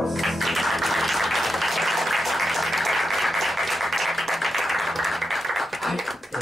ます。はい、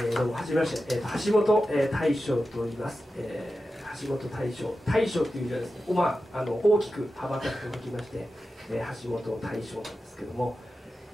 えー、どうもはじめまして、えーと、橋本、えー、大将と言います、えー、橋本大将。大将っていう字はですね、まあ、あの大きく羽ばたくと書きまして、えー、橋本大将なんですけども、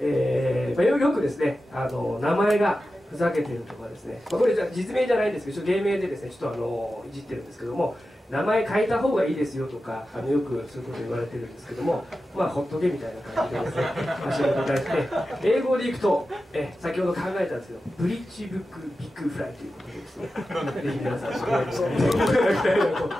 えーまあ、よくですねあの名前がふざけてるとかですね、まあ、これじゃ実名じゃないんですけどちょっと芸名でですねちょっとあのいじってるんですけども。名前変えた方がいいですよとかあのよくそういうこと言われてるんですけどもまあほっとけみたいな感じでですね足を叩いて英語でいくとえ先ほど考えたんですけどブリッジブックビッグフライということでですね。ぜひ皆さん覚えていただきたいなと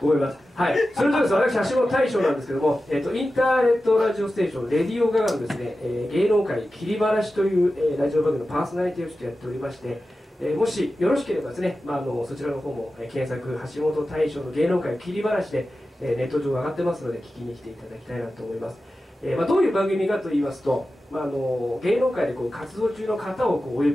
思います。はい。それとです私橋本大将なんですけども、えーと、インターネットラジオステーションレディオガガのですね、えー、芸能界切り話という、えー、ラジオ番組のパーソナリティをしてやっておりましてえー、もしよろしければですね、まあ、あのそちらの方も、えー、検索橋本大将の芸能界切り話で、えー、ネット上上がってますので聞きに来ていただきたいなと思います、えまあ、どういう番組かと言いますと、まあ、あの芸能界でこう活動中の方をこうお呼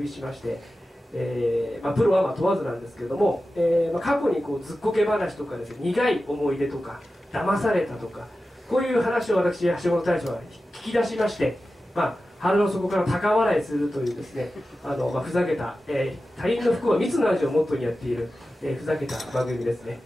びしましてえーまあ、プロはまあ問わずなんですけれども、えーまあ、過去にこうずっこけ話とかです、ね、苦い思い出とか騙されたとかこういう話を私橋本大将は聞き出しまして、まあ、腹の底から高笑いするというですねあの、まあ、ふざけた、えー、他人の服は蜜の味をモットーにやっている、えー、ふざけた番組ですね。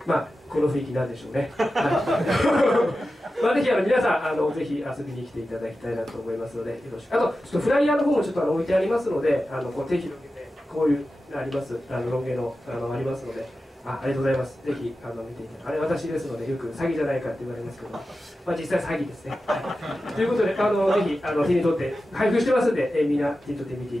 まあこの雰囲気なんでしょうね、まあ、ぜひあの皆さんあのぜひ遊びに来ていただきたいなと思いますのでよろしく。あとちょっとフライヤーの方もちょっとあの置いてありますのであのこう手広げてこういうあります。あのロン毛のあのありますので。あありがとうございます。ぜひあの見ていただあれ私ですのでよく詐欺じゃないかって言われますけど、まあ実際詐欺ですね。はい、ということであのぜひあの手に取って配布してますんで、え、みんな手に取って見てい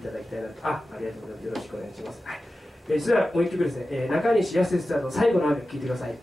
ただきたいなとあありがとうございます。よろしくお願いします。はい。え、それではもう一曲ですね、えー、中西康さんの最後の雨を聞いてください。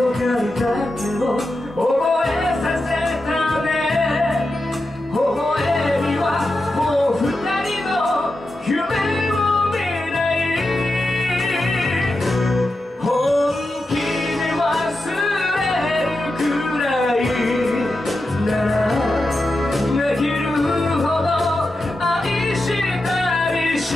広がるだけを思い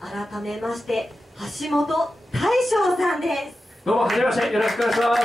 改めまして橋本大将さんです。どうもはじめましてよろしくお願いします。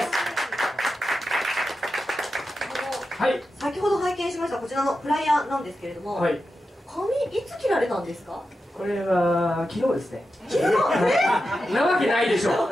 はい、先ほど拝見しましたこちらのフライヤーなんですけれども、はい、髪いつ切られたんですか？これは昨日ですね。昨日？なわけないでしょ。うああ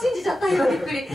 信じちゃった。今びっくり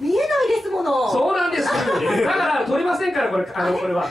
見えないですもの。そうなんです。だから撮りませんからこれあのこれは。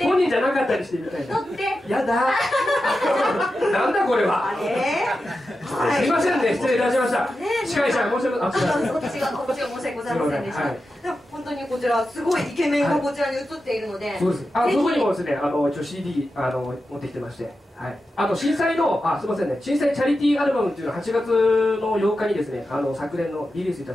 本人じゃなかったりしてみたいな。撮って。やだ。なんだこれは。あれ、すいませんね。失礼いたしました、司会者申し訳あ私がこっちが申し訳ございませんでした、本当にこちらすごいイケメンがこちらに映っているので、そうです。あそこにもですねあの一応 CD あの持ってきてましてはい、あと震災のあすみませんね。震災チャリティーアルバムっていうのを8月の8日にですねあの昨年のリリースいた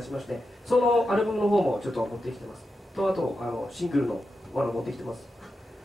しましてそのアルバムの方もちょっと持ってきてます。とあとあのシングルのもの持ってきてます。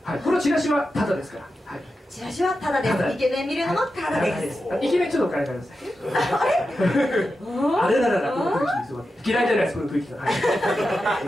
はい。このチラシはタダですから。はい。チラシはタダです。イケメン見るのもタダです。イケメンちょっとお金かかります。あれ？あれ？だらだこの空気嫌いじゃないですこの空気が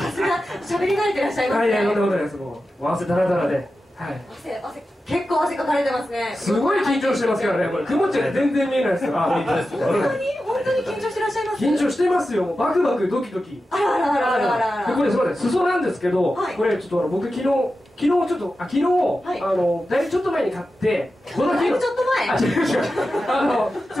さすが喋り慣れ？てらっしゃいますねはいはいそんなことないですもう汗だらだらではい。汗汗結構汗かかれてますね。すごい緊張してますからね。これ曇っちゃ全然見えないですよ。あ本当に本当に緊張してらっしゃいます緊張してますよ。バクバクドキドキ。あらあらあらあらあらあらこれすみません裾なんですけど、はい、これちょっと僕昨日昨日ちょっとあ昨日、はい、あのだいぶちょっと前に買ってこの日ちょっと前？あ違う違う。あのす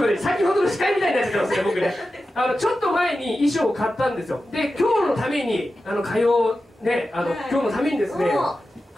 みません先ほどの司会みたいになってますね僕ね。あのちょっと前に衣装を買ったんですよ。で今日のためにあの火曜ねあの、はい、今日のためにですね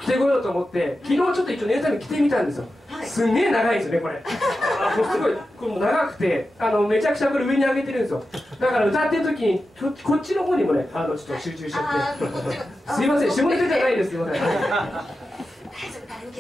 着てこようと思って昨日ちょっと一応念のために着てみたんですよ、はい、すんげえ長いんですよねこれ。もうすごいこれも長くてあのめちゃくちゃこれ上に上げてるんですよ。だから歌ってる時にこっちの方にもねあのちょっと集中しちゃって。すいません下ネタじゃないですよね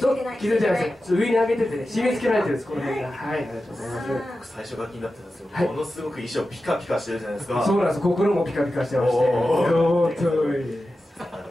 そう気づいてないです上に上げててね締め付けられてるんですこの辺が。はい。ありがとうございます。僕最初が気になってたんですよ、はい、ものすごく衣装ピカピカしてるじゃないですか。そうなんです。心もピカピカしてまして。おー。っと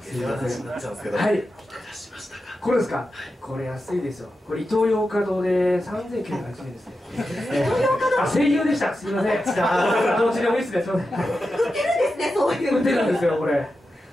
すいませんなっちゃうんですけど。はいこれですか、これ安いですよ。これイトーヨーカドーで三千九百八円ですね。あ声優でした。すみません。どっちでもいいですね。すみません。売ってるんですねそういう。売ってるんですよこれ。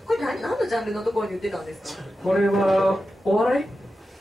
これ何何のジャンルのところに売ってたんですか？これはお笑い？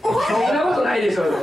そんなことないでしょうよ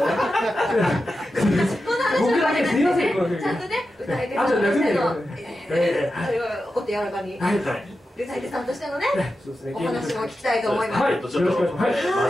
僕だけすみませんちゃんとね歌い手さんとしてのお手柔らかにはい歌い手さんとしてのね、お話も聞きたいと思います。はい、ちょっと、真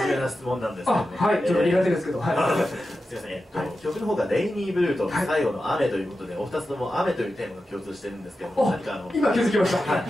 面目な質問なんですけど、はい、ちょっと苦手ですけど、はい。すみません、えっと、曲の方がレイニーブルーと最後の雨ということで、お二つとも雨というテーマが共通してるんですけど何かあの。今気づきました。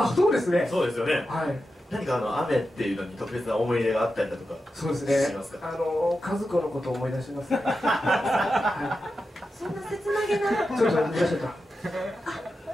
あ、そうですね。そうですよね。はい。何かあの雨っていうのに特別な思い入れがあったりだとかそうですね。あの和子のことを思い出します、ねはい、そんな切なげな。そうそういらっしゃったあ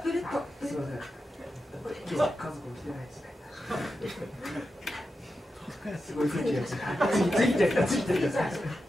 ぐるっと。すみません今日は家族来てないですね。すごい雰囲気が次次じゃ次次です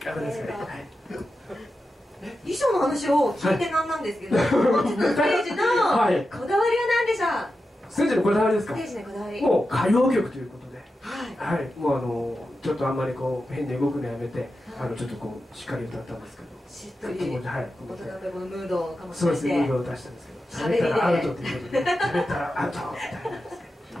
ダメですかね 衣装の話を聞いてなんなんですけど、本日のステージのこだわりは何でしょう？ステージのこだわりですか？ステージのこだわり。もう歌謡曲ということで。はい、はい、もうあのちょっとあんまりこう変に動くのやめて、あのちょっとこうしっかり歌ったんですけど。ししっとりはい大人のこのムードをかもしれないそうですムードを出したんですけど。喋ったらアウトということで。喋ったらアウトみたいな。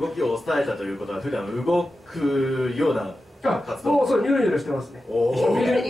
動きを抑えたということは普段動くような活動。もうそうニュルニュルしてますね。おおニュル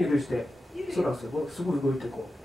ニュルして。そうなんですよ。すごい動いてこう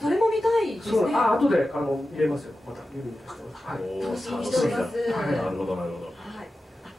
それも見たいですねあ後であの入れますよ。またニュルニュルして。ますはい。楽しみにしております、はい、なるほどなるほどはい。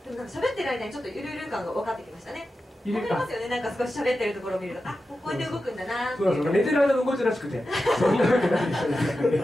でもなんか喋ってる間にちょっとゆるゆる感が分かってきましたね。わかりますよね。なんか少し喋ってるところを見るとあこうやって動くんだなって。いう寝てる間動いてらしくて。そんなわけないですよね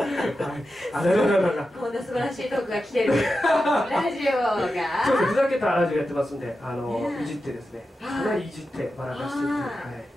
あららららこんな素晴らしいトークが聞ける。ラジオが。そうです。ふざけたラジオやってますんであの、いじってですね。かなりいじって笑かしてってはい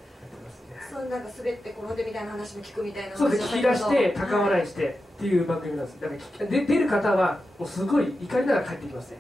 なんか滑って転んでみたいな話も聞くみたいなそうです聞き出して高笑いしてっていう番組なんです。だからで出る方はもうすごい怒りながら帰ってきますね。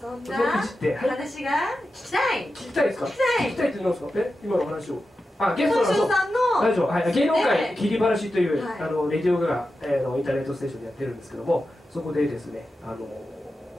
そんな話が聞きたい。聞きたいですか？聞きたい。聞きたいって何ですか？え今の話を。あゲストのさんのラジオ、はい、芸能界切り話という、はい、あのレディオが、えー、のインターネットステーションでやってるんですけどもそこでですねあの、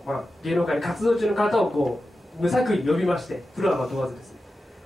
まあ、芸能界活動中の方をこう無作為に呼びましてプロは問わずですね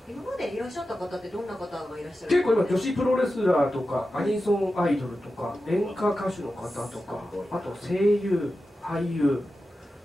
今までいらっしゃった方ってどんな方がいらっしゃる結構今女子プロレスラーとかアニソンアイドルとか演歌歌手の方とかあと声優俳優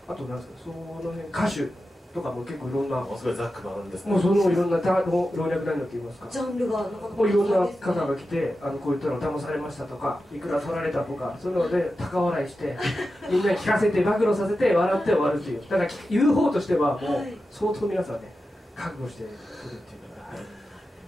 あとなんですかその辺歌手とかも結構いろんなもうすごいざっくばるんですもうそのいろんな老若男女って言いますか。ジャンルがもういろんな方が来てあのこういったの騙されましたとかいくら取られたとかそういうので高笑いして みんな聞かせて暴露させて笑って終わるという。だから言う方としてはもう相当皆さんね覚悟してくるっていうのが、はい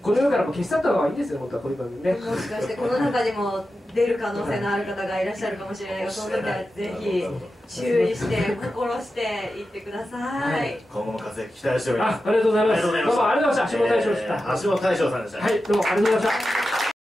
この世からも消し去った方がいいんですよ本当はこういう番組ね。もしかしてこの中にも出る可能性のある方がいらっしゃるかもしれないがその時はぜひ注意して心していってください、はい、今後も活躍期待しております。あありがとうございますどうもありがとうございました。橋本大将でした、橋本大将さんでした。はいどうもありがとうございました